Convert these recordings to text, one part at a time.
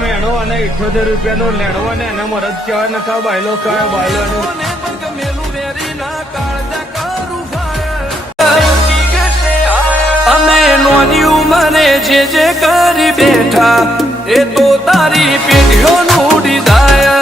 મેણો અને ઇઠ્યોતેર રૂપિયાનો લેણો અને એને મરદ કહેવાય નકા બાયલો કહેવાય બાયલો અમે નોની ઉંમરે જે જે કરી બેઠા, એ તો તારી પેઢીઓનું ડિઝાયર.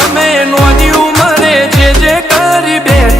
અમે નોની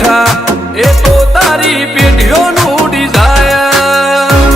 બેઠા, એ તો તારી પેઢીઓનું ડિઝાયર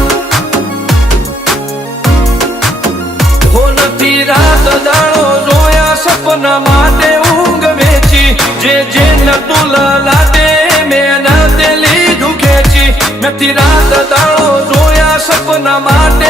હો જોયા સપના માટે ઊંઘ વેચી, જે જે નતું લાદે મેં તે લીધું ખેંચી. નથી રાત દાડો જોયા સપના માટે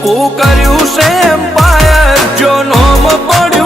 ઊભું કર્યું છે એમ્પાયર જો નોમ પડ્યું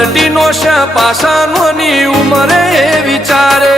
પલટીનો છે પાસાનો ની ઉમરે વિચારે.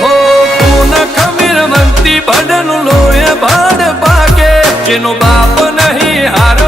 હો પૂન ખમીર મંતી બડનું લોહે, ભાડ પાકે, જેનો બાપ નહીં હારો.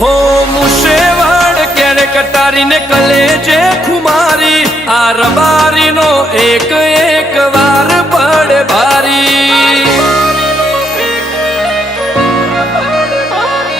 હો મુશેવાડ ક્યારે કટારીને કલેજે ખુમારી આ રબારીનો એક એક વાર પડે ભારી.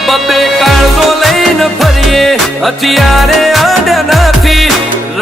બબે કાળો લઈને ફરીએ હથિયારે આડ નથી.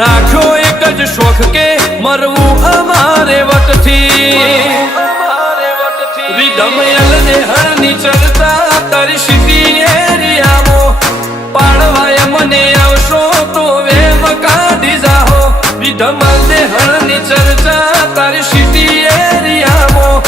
રાખ્યો એક જ શોખ કે મરવું અમારે વટથી. રીધમયલ ને હળની ચડતા તારી ને હળની ચર્ચા, તારી સિટી એરિયામો.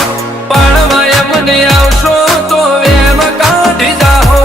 પાડવાય મને આવશો તો વેમ કાઢી જાહો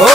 હો,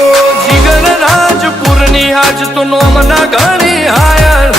જીગર રાજપુરની આજ તો નોમના ઘણી હાયર.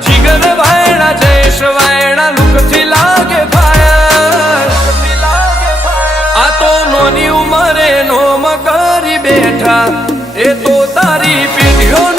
જીગર વાયણા, જયેશ વાયણા, લુકથી લાગે ફાયર. આ તો નોની ઉંમરે નોમ કરી બેઠા. એ તો તારી પેઢીઓનું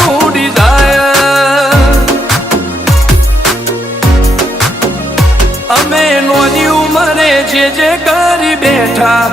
જે કરી બેઠા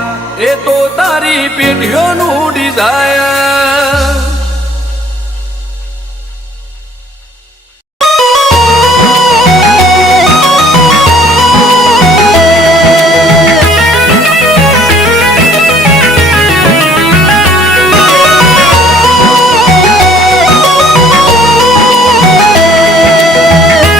એ તો તારી પેઢીઓનું ડિઝાયર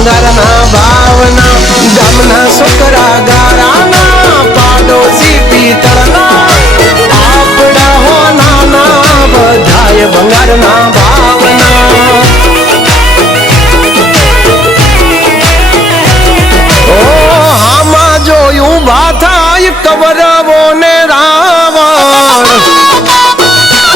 Andaram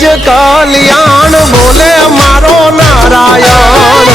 જ કલ્યાણ બોલે મારો નારાયણ.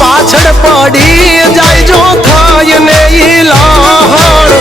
પાછળ પડી જાય જો થાય ને ઈલાહણ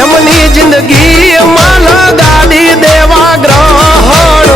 એમની જિંદગી મન ગાડી દેવા ગ્રહણ.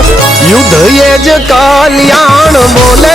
યુદ્ધ એ જ કલ્યાણ બોલે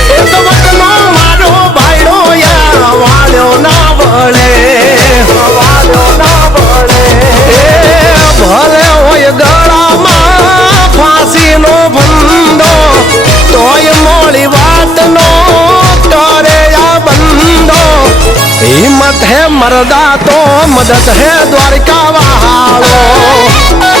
है मरदा तो मदद है द्वारका वालो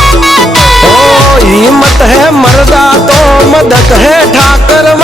ओ, हिम्मत है मरदा तो मदद है ठाकर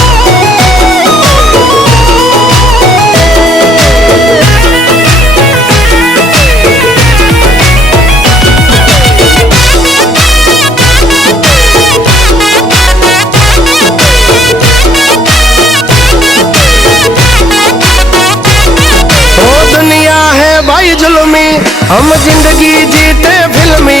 जुलमी हम ज़िंदगी जीते फिल्मी।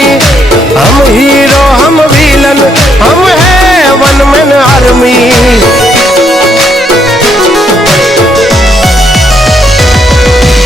हम हीरो, हम विलन हम है वन मैन आर्मी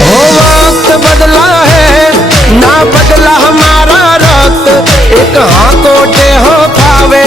हो वक्त बदला है, ना बदला हमारा रक्त। एक हाथों हो पावे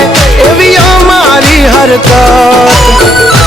भी हमारी हरकत।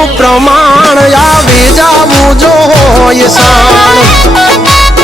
નું પ્રમાણ આવી જાવું જોઈએ સાણ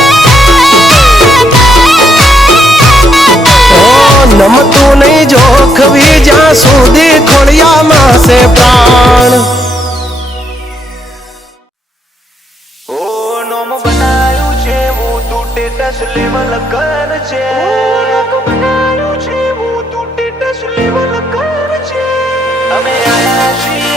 નમતું નહીં જોખવી જ્યાં સુધી ખોળિયામાં છે પ્રાણ.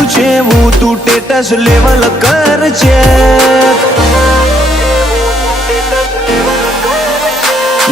બનાયું છે, હું તું ટેટસ લેવલ કર છે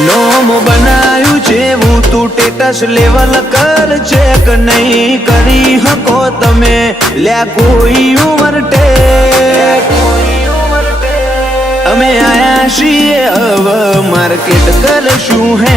નોમ બનાયું છે, હું તું ટેટસ લેવલ કર છે કે નહીં કરી હકો તમે, લ્યા કોઈ ઉમરટેક અમે આયા છીએ, હવે માર્કેટ કરશું હે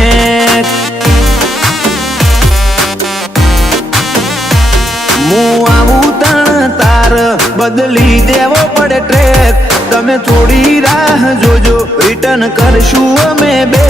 હું આવું બદલી દેવો પડે ટ્રેક. તમે થોડી રાહ જોજો રિટર્ન કરશું અમે બે.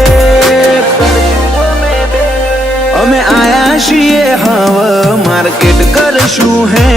અમે આયા છીએ, હવે માર્કેટ કરશું હે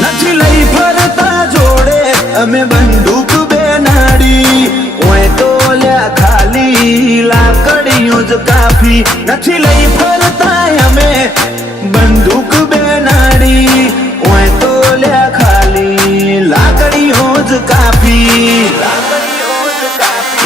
નથી લઈ ફરતા જોડે, અમે બંદૂક બે નાડી ઓય તો લ્યા ખાલી લાકડીઓ જ કાફી. નથી લઈ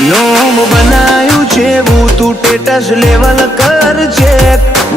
નોમ બનાયું હું તું ટેટસ લેવલ કર છે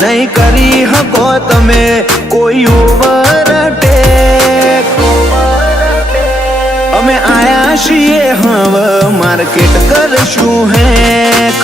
નહીં કરી હકો તમે કોઈ ઓવરટેક અમે આયા છીએ હવે માર્કેટ કરશું હેક.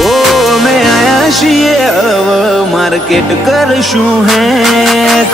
ઓ, અમે આયા છીએ, હવે માર્કેટ કરશું હેક.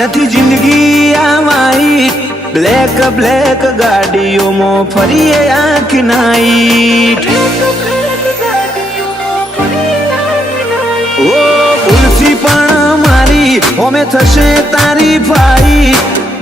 નથી જિંદગી આ વાઈટ બ્લેક બ્લેક ગાડીઓમાં ફરીએ આંખ નાઈટ. ઓ, ભૂલથી પણ મારી, હોમે થશે તારી ભાઈ.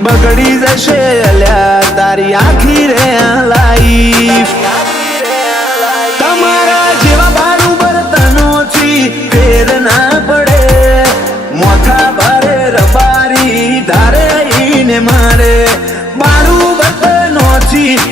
બગડી જશે અલ્યા તારી આખી રે લાઈફ.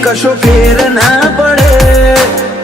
કશો ફેર ના પડે.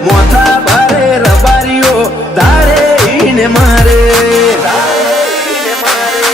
મોથા ભારે, રબારીઓ ધારે ઈને મારે.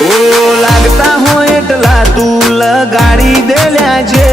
ઓ, લાગતા હોય એટલા તું લગાડી દેલ્યા છે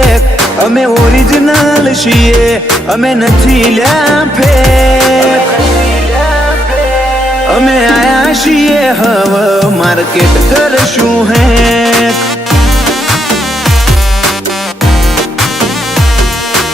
અમે ઓરિજિનલ છીએ, અમે નથી લ્યા ફેક અમે આયા છીએ, હવે માર્કેટ કરશું હે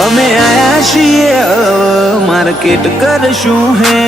અમે આયા છીએ માર્કેટ કરશું હે.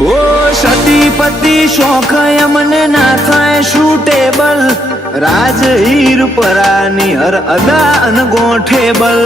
ઓ સતીપતિ શોખ સુટેબલ રાજ હીર પરાની હર અદા અનગોઠેબલ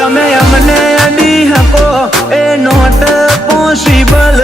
તમે અમને અડી હકો એ નોટ પોસિબલ.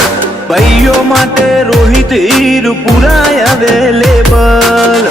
ભાઈઓ માટે રોહિત હીર પુરાય અવેલેબલ.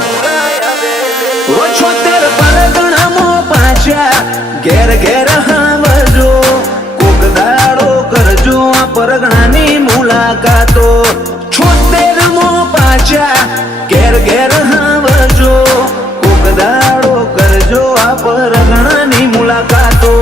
છોતેર પરગણામાં પાછા ઘેર ઘેર હાવજો મુલાકાતો છોતેર મો પાછા, ઘેર ઘેર હાવજો કોક કરજો આ પરગણાની મુલાકાતો.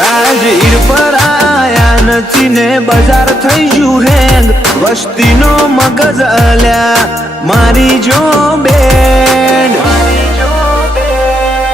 આજ ઈર પર આયા નથી ને બજાર થઈ ગયું હેંગ. વસ્તીનો મગજ અલ્યા, મારી જો બેન્ડ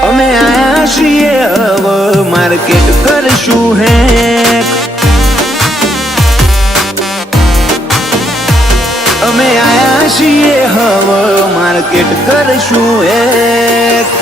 અમે આયા છીએ, હવે માર્કેટ કરશું હેક અમે આયા છીએ હવે માર્કેટ કરશું એક.